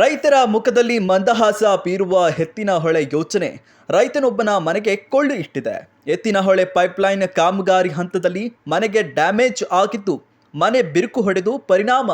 ರೈತರ ಮುಖದಲ್ಲಿ ಮಂದಹಾಸ ಬೀರುವ ಎತ್ತಿನ ಹೊಳೆ ಯೋಜನೆ ರೈತನೊಬ್ಬನ ಮನೆಗೆ ಕೊಳ್ಳು ಇಟ್ಟಿದೆ. ಎತ್ತಿನ ಹೊಳೆ ಪೈಪ್ಲೈನ್ ಕಾಮಗಾರಿ ಹಂತದಲ್ಲಿ ಮನೆಗೆ ಡ್ಯಾಮೇಜ್ ಆಗಿದ್ದು, ಮನೆ ಬಿರುಕು ಹೊಡೆದು ಪರಿಣಾಮ.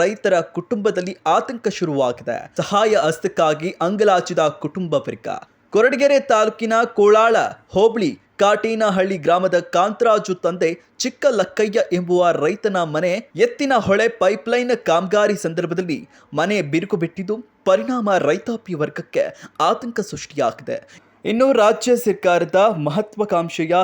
ರೈತರ ಕುಟುಂಬದಲ್ಲಿ ಆತಂಕ ಶುರುವಾಗಿದೆ. ಸಹಾಯ ಹಸ್ತಕ್ಕಾಗಿ ಅಂಗಲಾಚಿದ ಕುಟುಂಬ ವರ್ಗ. ಕೊರಟಗೆರೆ ತಾಲೂಕಿನ ಕೋಳಾಳ, ಹೋಬಳಿ, ಕಾಟೀನಹಳ್ಳಿ ಗ್ರಾಮದ ಕಾಂತರಾಜು ತಂದೆ ಚಿಕ್ಕ ಲಕ್ಕಯ್ಯ ಎಂಬುವ ರೈತನ ಮನೆ ಎತ್ತಿನ ಹೊಳೆ ಪೈಪ್ಲೈನ್ ಕಾಮಗಾರಿ ಸಂದರ್ಭದಲ್ಲಿ ಮನೆ ಬಿರುಕು ಬಿಟ್ಟಿದ್ದು ಪರಿಣಾಮ ರೈತಾಪಿ ವರ್ಗಕ್ಕೆ ಆತಂಕ ಸೃಷ್ಟಿಯಾಗಿದೆ. ಇನ್ನು ರಾಜ್ಯ ಸರ್ಕಾರದ ಮಹತ್ವಾಕಾಂಕ್ಷೆಯ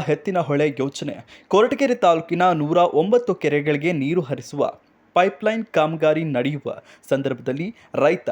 ಎತ್ತಿನ ಹೊಳೆ ಯೋಜನೆ. ಕೊರಟಗೆರೆ ತಾಲೂಕಿನ ನೂರ ಒಂಬತ್ತು ಕೆರೆಗಳಿಗೆ ನೀರು ಹರಿಸುವ ಪೈಪ್ಲೈನ್ ಕಾಮಗಾರಿ ನಡೆಯುವ ಸಂದರ್ಭದಲ್ಲಿ ರೈತ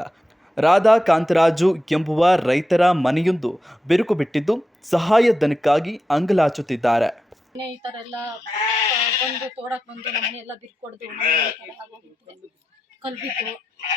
ರಾಧಾ ಕಾಂತರಾಜು ಎಂಬುವ ರೈತರ ಮನೆಯೊಂದು ಬಿರುಕು ಬಿಟ್ಟಿದ್ದು ಸಹಾಯಧನಕ್ಕಾಗಿ ಅಂಗಲಾಚುತ್ತಿದ್ದಾರೆ. ಈ ಥರ ಎಲ್ಲ ಬಂದು ತೋಡಕ್ ಬಂದು ನಮ್ಮ ಮನೆ ಎಲ್ಲ ಬಿರ್ಕೊಡ್ದು ನಮ್ಮ ಮನೆ ಈ ಥರ ಆಗೋಗಿತ್ತು ಕಲ್ಬಿದ್ದು.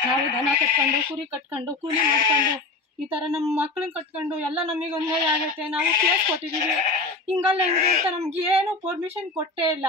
ನಾವು ದನ ಕಟ್ಕೊಂಡು, ಕುರಿ ಕಟ್ಕೊಂಡು, ಕೂಲಿ ಮಾಡ್ಕೊಂಡು, ಈ ಥರ ನಮ್ಮ ಮಕ್ಳನ್ನ ಕಟ್ಕೊಂಡು ಎಲ್ಲ ನಮಗೆ ಅನ್ಯಾಯ ಆಗುತ್ತೆ ನಾವು ಕೇಸ್ ಕೊಟ್ಟಿದ್ದೀವಿ. ಹಿಂಗಲ್ಲ ಹಿಂಗೆ ಅಂತ ನಮ್ಗೆ ಏನು ಪರ್ಮಿಷನ್ ಕೊಟ್ಟೇ ಇಲ್ಲ.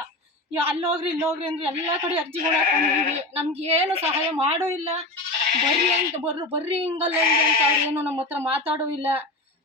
ಯಾ ಇಲ್ಲೋಗ್ರಿ ಅಂದ್ರೆ ಎಲ್ಲ ಕಡೆ ಅರ್ಜಿಗಳು ಹಾಕೊಂಡಿದೀವಿ ನಮ್ಗೆ ಏನು ಸಹಾಯ ಮಾಡೋ ಇಲ್ಲ. ಬರ್ರಿ ಅಂತ ಬರ್ರಿ ಬರ್ರಿ ಹಿಂಗಲ್ಲ ಹಿಂಗೆ ಅಂತ ಏನು ನಮ್ಮ ಹತ್ರ ಮಾತಾಡೋ ಇಲ್ಲ.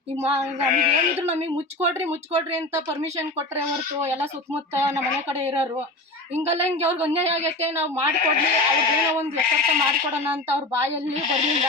ಹೇಳಿದ್ರು ನಮಗೆ ಏನಿದ್ರು ನಮಗೆ ಮುಚ್ಕೊಡ್ರಿ ಮುಚ್ಕೊಡ್ರಿ ಅಂತ ಪರ್ಮಿಷನ್ ಕೊಟ್ರೆ ಹೊರತು ಎಲ್ಲ ಸುತ್ತಮುತ್ತ ನಮ್ಮ ಮನೆ ಕಡೆ ಇರೋರು. ಹಿಂಗಲ್ಲ ಹಿಂಗೆ ಅವ್ರಿಗೆ ಅನ್ಯಾಯ ಆಗೈತೆ, ನಾವು ಮಾಡಿಕೊಡ್ಲಿ ಅವ್ರಿಗೇನೋ ಒಂದು ಯಥಾರ್ಥ ಮಾಡಿಕೊಡೋಣ ಅಂತ ಅವ್ರ ಬಾಯಲ್ಲಿ ಬರಲಿಲ್ಲ.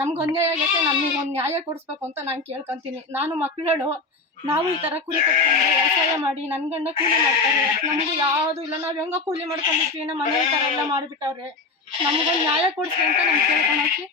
ನಮ್ಗೆ ಅನ್ಯಾಯ ಆಗೈತೆ, ನಮಗೆ ಒಂದು ನ್ಯಾಯ ಕೊಡಿಸ್ಬೇಕು ಅಂತ ನಾನು ಕೇಳ್ಕೊಂತೀನಿ. ನಾನು ಮಕ್ಕಳು ನಾವು ಈ ಥರ ಕೂಲಿ ಕಟ್ಕೊಂಡು ವ್ಯವಸಾಯ ಮಾಡಿ ನನ್ನ ಗಂಡ ಕೂಲಿ ಮಾಡ್ತಾರೆ. ನಮಗೆ ಯಾವುದು ಇಲ್ಲ, ನಾವು ಹೆಂಗ ಕೂಲಿ ಮಾಡ್ಕೊಂಡಿರ್ತೀವಿ ನಮ್ಮ ಮನೆ ಥರ ಎಲ್ಲ ಮಾಡಿಬಿಟ್ಟವ್ರೆ. ನಮಗೊಂದು ನ್ಯಾಯ ಕೊಡಿಸಿ ಅಂತ ನಾನು ಕೇಳ್ಕೊಳಕ್ಕೆ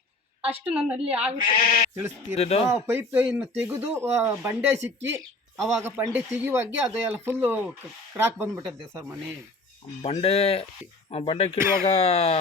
ಅಷ್ಟು ನನ್ನಲ್ಲಿ ಆಗುತ್ತೆ. ತಿಳಿಸ್ತೀರ ಪೈಪ್ ಲೈನ್ ತೆಗೆದು ಆ, ಬಂಡೆ ಸಿಕ್ಕಿ ಅವಾಗ ಬಂಡೆ ತೆಗಿಯುವಾಗೆ ಅದು ಎಲ್ಲ ಫುಲ್ಲು ಕ್ರಾಕ್ ಬಂದ್ಬಿಟ್ಟದೆ ಸರ್ ಮನೆ. ಬಂಡೆ ಬಂಡೆ ಕೀಳುವಾಗ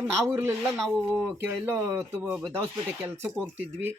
ನಾವು ಇರಲಿಲ್ಲ ನಾವು ಕೆ- ಎಲ್ಲೋ ತು- ದವಸಪೇಟೆ ಕೆಲ್ಸಕ್ಕೆ ಹೋಗ್ತಿದ್ವಿ.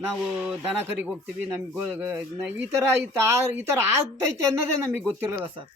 ನಾವು ದನ ಕರಿಗೆ ಹೋಗ್ತೀವಿ ನಮ್ಗೆ ಈ ಥರ ಈ ತಾ- ಈ ಥರ ಆಗ್ತೈತೆ ಅನ್ನೋದೇ ನಮಗೆ ಗೊತ್ತಿರಲಿಲ್ಲ ಸರ್.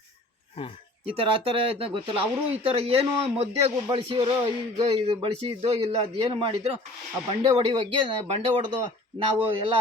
ಹಾಂ. ಈ ಥರ ಆ ಥರ ಇದನ್ನ ಗೊತ್ತಿಲ್ಲ. ಅವರು ಈ ಥರ ಏನು ಮದ್ದೆ ಬಳಸಿರೋ ಈಗ ಇದು ಬಳಸಿದ್ದೋ ಇಲ್ಲ ಅದು ಏನು ಮಾಡಿದ್ರು ಆ ಬಂಡೆ ಹೊಡಿಯೋಕ್ಕೆ ಬಂಡೆ ಹೊಡೆದು ನಾವು ಎಲ್ಲ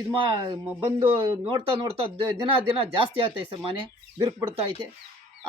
ಇದು ಮಾ ಬಂದು ನೋಡ್ತಾ ನೋಡ್ತಾ ದಿನ ದಿನ ಜಾಸ್ತಿ ಆಗ್ತೈತೆ ಸರ್ ಮನೆ ಬಿರುಕು ಬಿಡ್ತಾ ಐತೆ.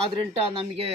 ಆದ್ರಿಂಟ ನಮಗೆ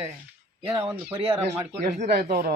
ಏನೋ ಒಂದು ಪರಿಹಾರ ಮಾಡ್ಕೊಂಡು ಎಷ್ಟು ದಿನ ಆಯ್ತು ಅವರು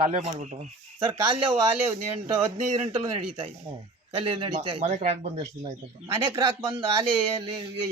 ಕಾಲೇ ಮಾಡಿಬಿಟ್ಟು? ಸರ್ ಕಾಲೇ ವಾಲೆ ಎಂಟು ಹದಿನೈದು ಗಂಟಲು ನಡೀತಾ ಇದೆ. ಕಲ್ಲೆ ನಡೀತಾ ಇದೆ ಮನೆ ಕ್ರಾಕ್ ಬಂದು ಎಷ್ಟು ದಿನ ಆಯ್ತು ಮನೆ ಕ್ರಾಕ್ ಬಂದು ಆಲಿ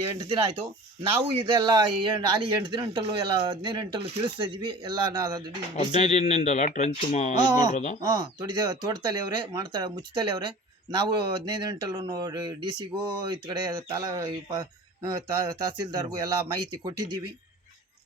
ಎಂಟು ದಿನ ಆಯಿತು. ನಾವು ಇದೆಲ್ಲ ಏನ್- ಆಲಿ ಎಂಟು ದಿನ ಎಲ್ಲ ಹದಿನೈದು ಗಂಟಲು ತಿಳಿಸ್ತಾ ಇದ್ವಿ. ಎಲ್ಲ ನಾವು ಹದಿನೈದು ದಿನದಿಂದಲ್ಲ ಟ್ರಂಚ್ ಮಾಡಿರೋದು? ತೊಡಿದೆ ತೋಡ್ತಲೆ ಅವರೇ ಮಾಡ್ತಾರೆ ಮುಚ್ತಲೆ ಅವರೇ. ನಾವು ಹದಿನೈದು ಗಂಟಲು ಡಿ ಸಿಗೂ ಈ ಕಡೆ ತಾಲ ಈ ಪ- ಆ, ತಾ- ತಹಸೀಲ್ದಾರ್ಗೂ ಎಲ್ಲ ಮಾಹಿತಿ ಕೊಟ್ಟಿದ್ದೀವಿ.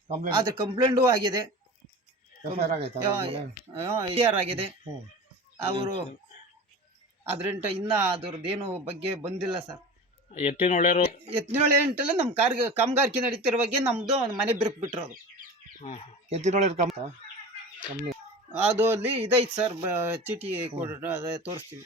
ಕಂಪ್ಲೇಂಟ್ ಆದ್ರೆ ಕಂಪ್ಲೇಂಟು ಆಗಿದೆ. ಎಫ್ ಐ ಆರ್ ಆಗಿದೆ. ಅವರು ಅದರಿಂದ ಇನ್ನೂ ಅದ್ರದ್ದೇನು ಬಗ್ಗೆ ಬಂದಿಲ್ಲ ಸರ್. ಎತ್ತಿನ ಒಳ್ಳೆಯರು ಎತ್ತಿನೊಳೆ ಎಂಟಲ್ಲ ನಮ್ಮ ಕಾರ್ ಕಾಮಗಾರಿಕೆ ಬಗ್ಗೆ ನಮ್ಮದು ಮನೆ ಬಿರುಕು ಬಿಟ್ಟಿರೋದು ಹಾಂ ಎತ್ತಿನೊಳ್ಳೆ ಕಮ್ ಕಮ್ಮಿ ಅದು ಅಲ್ಲಿ ಇದೈತೆ ಸರ್ ಬ ಚೀಟಿ ಕೊಡೋಣ ಅದೇ ತೋರಿಸ್ತೀವಿ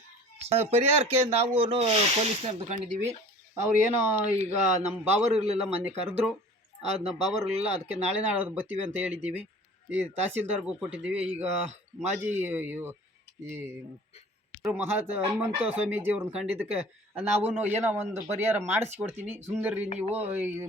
ಆ, ಪರಿಹಾರಕ್ಕೆ ನಾವು ಪೊಲೀಸ್ನ ಕಂಡಿದ್ದೀವಿ. ಅವ್ರು ಏನೋ ಈಗ ನಮ್ಮ ಬಾವರು ಇರಲಿಲ್ಲ ಮೊನ್ನೆ ಕರೆದ್ರು. ಅದು ನಮ್ಮ ಬಾವರು ಇರಲಿಲ್ಲ ಅದಕ್ಕೆ ನಾಳೆ ನಾಳೆ ಬರ್ತೀವಿ ಅಂತ ಹೇಳಿದ್ದೀವಿ. ಈ ತಹಸೀಲ್ದಾರ್ಗೂ ಕೊಟ್ಟಿದ್ದೀವಿ. ಈಗ ಮಾಜಿ ಇವ್- ಈ ಮಹಾ ಹನುಮಂತ ಸ್ವಾಮೀಜಿ ಅವ್ರನ್ನ ಕಂಡಿದ್ದಕ್ಕೆ ನಾವು ಏನೋ ಒಂದು ಪರಿಹಾರ ಮಾಡಿಸ್ಕೊಡ್ತೀನಿ. ಸುಂದರ್ರಿ ನೀವು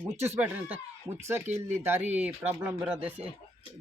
ಮುಚ್ಚಿಸ್ಬೇಡ್ರಿ ಅಂತ. ಮುಚ್ಚಕ್ಕೆ ಇಲ್ಲಿ ದಾರಿ ಪ್ರಾಬ್ಲಮ್ ಇರೋದೇ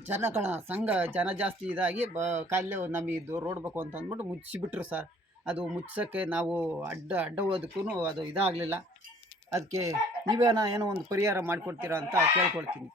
ಜನಗಳ ಸಂಘ ಜನ ಜಾಸ್ತಿ ಇದಾಗಿ ಬ, ಕಾಲೇ ನಮಗೆ ಇದು ರೋಡ್ ಬೇಕು ಅಂತ ಅಂದ್ಬಿಟ್ಟು ಮುಚ್ಚಿಬಿಟ್ರು ಸರ್. ಅದು ಮುಚ್ಚಕ್ಕೆ ನಾವು ಅಡ್ಡ ಅಡ್ಡ ಹೋದಕ್ಕೂ ಅದು ಇದಾಗಲಿಲ್ಲ. ಅದಕ್ಕೆ ನೀವೇನೋ ಏನೋ ಒಂದು ಪರಿಹಾರ ಮಾಡಿಕೊಡ್ತೀರಾ ಅಂತ ಕೇಳ್ಕೊಳ್ತೀನಿ.